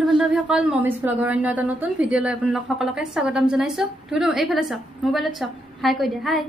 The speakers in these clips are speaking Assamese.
বন্ধু বান্ধৱীসকল মমিজ ব্লগৰ অন্য এটা নতুন ভিডিঅ' লৈ আপোনালোক সকলোকে স্বাগতম জনাইছোঁ। ধুনু এইফালে চাওক মোবাইলত চাওক। হাই কৈ দিয়া হাই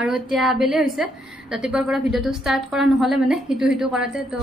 আৰু এতিয়া আবেলি হৈছে। ৰাতিপুৱাৰ পৰা ভিডিঅ'টো ষ্টাৰ্ট কৰা নহ'লে মানে সিটো সিটো কৰাতে তো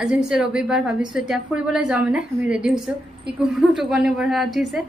আজি হৈছে ৰবিবাৰ ভাবিছোঁ এতিয়া ফুৰিবলৈ যাওঁ মানে আমি ৰেডি হৈছোঁ। টিকু টোপনিৰ পৰা উঠিছে।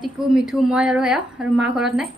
টিকু মিঠু মই আৰু এয়া আৰু মা ঘৰত নাই।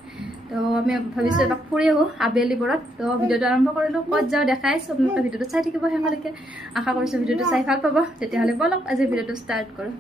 তো আমি ভাবিছোঁ এপাক ফুৰি আহোঁ আবেলি পৰত তো ভিডিঅ'টো আৰম্ভ কৰিলোঁ ক'ত যাওঁ দেখাই আপোনালোকে ভিডিঅ'টো চাই থাকিব শেষলৈকে আশা কৰিছোঁ ভিডিঅ'টো চাই ভাল পাব তেতিয়াহ'লে ব'লক আজি ভিডিঅ'টো ষ্টাৰ্ট কৰোঁ।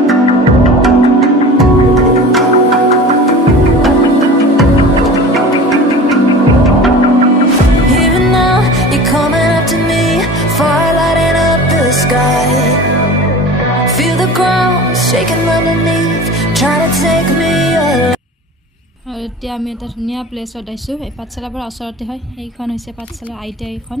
এতিয়া আমি এটা ধুনীয়া প্লেচত আহিছোঁ। এই পাঠশালাৰ পৰা ওচৰতে হয়। এইখন হৈছে পাঠশালা আই টি আইখন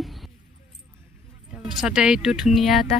তাৰপিছতে এইটো ধুনীয়া এটা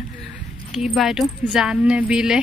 কিবা এইটো? জান নে বিলে?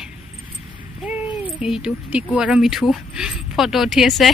এইটো টিকু আৰু মিঠু ফটো উঠি আছে।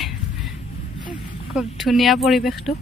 খুব ধুনীয়া পৰিৱেশটো।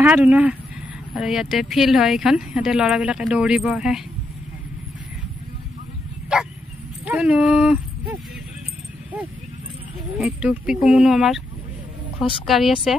আহা ধুনু আহা। আৰু ইয়াতে ফিল্ড হয় এইখন। ইয়াতে ল'ৰাবিলাকে দৌৰিব আহে। ধুনু এইটো পিকুমুনু আমাৰ খোজকাঢ়ি আছে।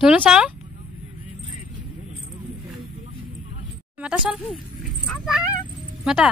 ধুনু চাওঁ? মাতাচোন মাতা।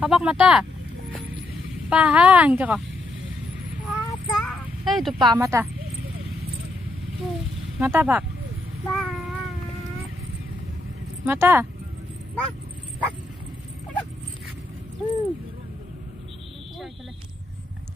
পাপাক মাতা। পা হা এনেকে ক। এইটো পা মাতা। মাতা ভাক মাতা।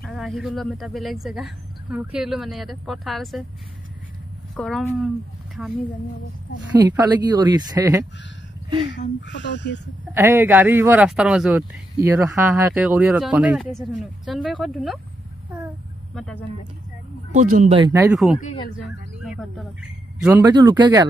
আৰু আহি গ'লো আমি এটা বেলেগ জেগা। ৰখি দিলোঁ মানে ইয়াতে পথাৰ আছে। গৰম ঘামি জামি অৱস্থা। ইফালে কি কৰিছে এখন ফটো উঠি আছে। এই গাড়ী ইব ৰাস্তাৰ মাজত। ই আৰু হাঁ হাঁকে কৰি আৰু জনবাই পানী। মাতি আছে ধুনু। জনবাই ক'ত ধুনু? মাতা জনবাই। ক'ত জোনবাই? নাই দেখো। কি গেল জন মোৰ ঘৰ তলত। জোনবাইটো লোকে গেল।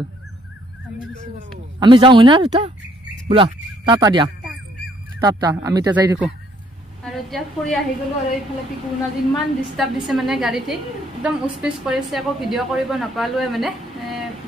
আমি যাওঁ হয় না বোলা টাটা দিয়া। টাটা আমি এতিয়া যাই থাকোঁ। আৰু এতিয়া ফুৰি আহি গ'লো আৰু এইফালে পিকুনাত ইমান ডিষ্টাৰ্ব দিছে মানে গাড়ীতে একদম উচপিচ কৰিছে একো ভিডিঅ' কৰিব নাপালোৱে মানে।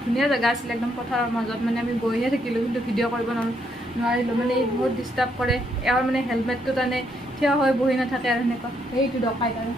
ধুনীয়া জেগা আছিলে একদম পথাৰৰ মাজত মানে আমি গৈহে থাকিলোঁ কিন্তু ভিডিঅ' কৰিব নোৱাৰো নোৱাৰিলোঁ। মানে ই বহুত ডিষ্টাৰ্ব কৰে এওঁৰ মানে হেলমেটটো তাৰমানে থিয় হৈ বহি নাথাকে আৰু সেনেকুৱা। সেইটো আৰু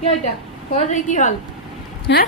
কিয় এতিয়া? ঘৰত আহি কি হ'ল? হা?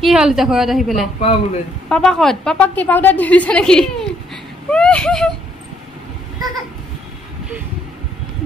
কি হ'ল এতিয়া ঘৰত আহি পেলাই? পাপা ক'ত? পাপাক কি পাউডাৰ দি দিছে নেকি?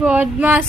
বদমাছ।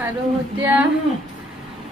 আৰু এতিয়া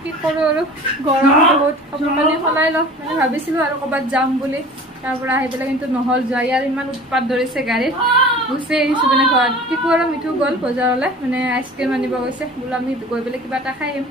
কি কৰোঁ আৰু? গৰম বহুত। কাপোৰ কানি সলাই লওঁ। মানে ভাবিছিলোঁ আৰু ক'ৰবাত যাম বুলি। তাৰ পৰা আহি পেলাই কিন্তু নহ'ল যোৱা। ইয়াৰ ইমান উৎপাত ধৰিছে গাড়ীত। গুচি আহিছোঁ মানে ঘৰত। টিকু আৰু মিঠু গ'ল বজাৰলৈ। মানে আইচক্ৰীম আনিব গৈছে। বোলো আমি গৈ পেলাই কিবা এটা খাই আহিম।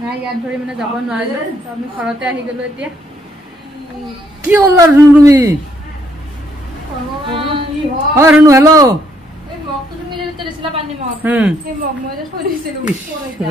নাই ইয়াত ধৰি মানে যাব নোৱাৰিলোঁ। আমি ঘৰতে আহি গ'লোঁ এতিয়া। কি কৰিলা তুমি? হয় ৰুনু হেল্ল'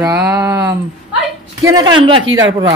ৰাম। কেনেকে আনলা কি তাৰ পৰা?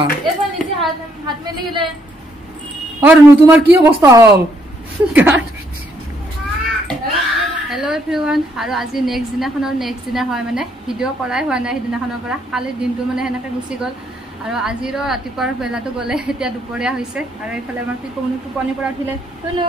তোমাৰ কি অৱস্থা হ'ল? হেল্ল' এভৰিৱান আৰু আজি নেক্সট দিনাখনৰ নেক্সট দিনা হয় মানে ভিডিঅ' কৰাই হোৱা নাই সেইদিনাখনৰ পৰা। কালিৰ দিনটো মানে সেনেকৈ গুচি গ'ল। আৰু আজিৰো ৰাতিপুৱাৰ বেলাটো গ'লে এতিয়া দুপৰীয়া হৈছে আৰু এইফালে আমাৰ পিকুমনি টোপনিৰ পৰা উঠিলে। চুনু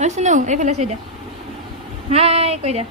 ঐ চুনু এইফালে চুই দিয়া। হাই কৈ দিয়া।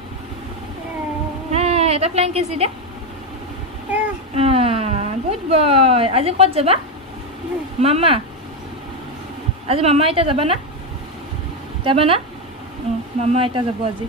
এটা ফ্লাইং কেছ দি দিয়া। গুড বয় আজি ক'ত যাবা? মামা। আজি মামা এতিয়া যাবা না? যাবা না? মামা আইতা যাব আজি।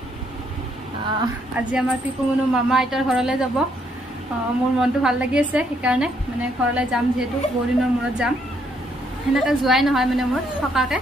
আজি আমাৰ পিকুমনু মামা আইতাৰ ঘৰলৈ যাব। মোৰ মনটো ভাল লাগি আছে সেইকাৰণে মানে ঘৰলৈ যাম যিহেতু বহু দিনৰ মূৰত যাম। সেনেকৈ যোৱাই নহয় মানে মোৰ থকাকৈ।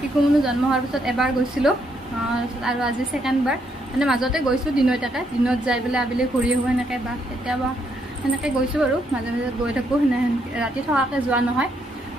পিকুমনু জন্ম হোৱাৰ পিছত এবাৰ গৈছিলোঁ। তাৰপিছত আৰু আজি ছেকেণ্ডবাৰ মানে মাজতে গৈছোঁ দিনৈতাকে দিনত যাই পেলাই আবেলি ঘূৰি আহোঁ সেনেকৈ বা কেতিয়াবা সেনেকৈ গৈছোঁ আৰু। মাজে মাজে গৈ থাকোঁ সেনে ৰাতি থকাকৈ যোৱা নহয়।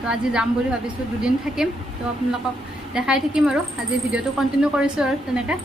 তো আজি যাম বুলি ভাবিছোঁ দুদিন থাকিম। তো আপোনালোকক দেখাই থাকিম আৰু। আজি ভিডিঅ'টো কণ্টিনিউ কৰিছোঁ আৰু তেনেকৈ।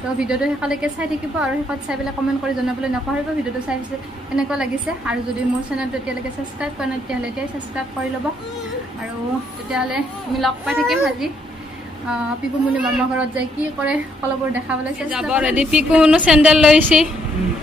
তো ভিডিঅ'টো শেষলৈকে চাই থাকিব আৰু শেষত চাই পেলাই কমেণ্ট কৰি জনাবলৈ নপাহৰিব ভিডিঅ'টো চাই পিছে কেনেকুৱা লাগিছে। আৰু যদি মোৰ চেনেলটো এতিয়ালৈকে ছাবস্ক্ৰাইব কৰা নাই তেতিয়াহ'লে এতিয়াই ছাবস্ক্ৰাইব কৰি ল'ব। আৰু তেতিয়াহ'লে আমি লগ পাই থাকিম আজি। পিকুমণি মামা ঘৰত যায় কি কৰে সকলোবোৰ দেখাবলৈ যাব ৰেডি পিকুমণি চেণ্ডেল লৈছে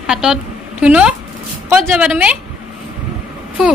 হাতত ধুনু ক'ত যাবা তুমি? ফু।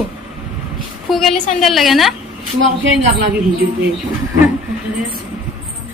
ফু গেলি চেণ্ডেল লাগে না?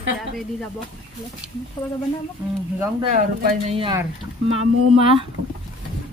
ৰেডি যাব খাব যাব না আমাক যাওঁ দে আৰু উপায় নাই আৰু। মামু মা।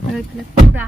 আৰু এইফালে খুৰা।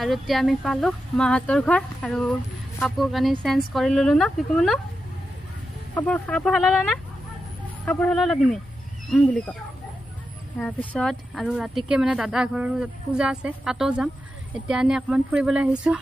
আৰু এতিয়া আমি পালোঁ মাহঁতৰ ঘৰ আৰু কাপোৰ কানি চেঞ্জ কৰি ল'লোঁ ন পিকু ন? কাপোৰ কাপোৰ সলালা না? কাপোৰ সলালা তুমি? বুলি কয়। তাৰপিছত আৰু ৰাতিকে মানে দাদাৰ ঘৰৰ পূজা আছে তাতো যাম। এতিয়া আমি অকণমান ফুৰিবলৈ আহিছোঁ।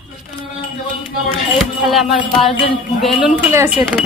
এইফালে আমাৰ বাৰ্থডে বেলুন খুলি আছে এইটো।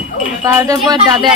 বাৰ্থডে বয় দাদা।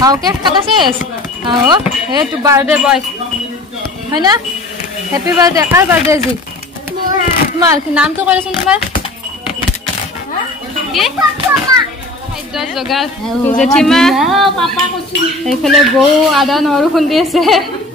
ভাওকে কাটা চেছ আহ সেইটো বাৰ্থডে বয়। হয় না হেপী বাৰ্থডে কাৰ বাৰ্থডে আজি? তোমাৰ নামটো কৰিছোন তোমাৰ? কি? জেঠীমা। এইফালে বৌ আদা নহৰু খুন্দি আছে।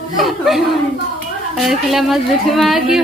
আৰু এইফালে আমাৰ জেঠীমা কি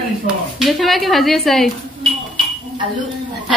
জেঠীমা কি ভাজি আছে?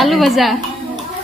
আলু। ভজা।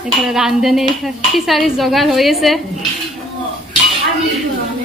এইফালে ৰান্ধনী খিচাৰি যোগাৰ হৈ আছে।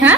হা?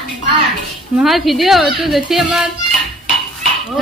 নহয় ভিডিঅ' তোৰ জেঠী আমাৰ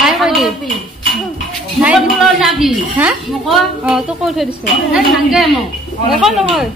হাই কৈ দি। হাই দি। হা? অঁ তোক কৈ থৈ দিছো। একো নহয়।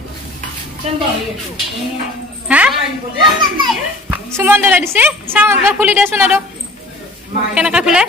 হা? সুমন দাদা দিছে। চাওঁ একবাৰ খুলি দেচোন আৰু কেনেকৈ খোলে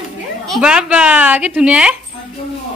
বাবা কি ধুনীয়াই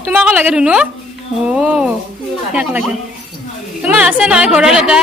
তোমাকো লাগে ধুনু অ' ইয়াক লাগে তোমাৰ আছে নহয় ঘৰত এটা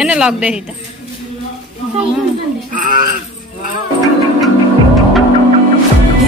এনে লগ দে সিতা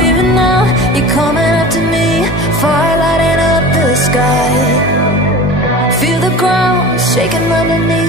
Even now, you're coming up to me, fire lighting up the sky. Feel the ground shaking underneath,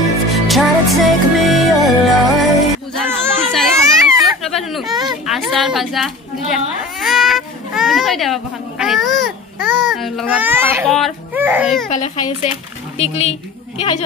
পাপৰ আৰু ইফালে খাই আছে টিকলি কি খাইছ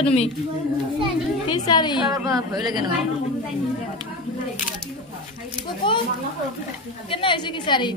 খিচাৰি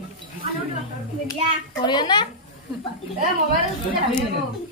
বঢ়িয়া না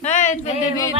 হেই, ডেভিড।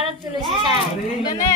কেনে?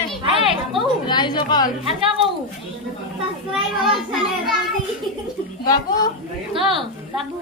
ৰাইজসকল বাবু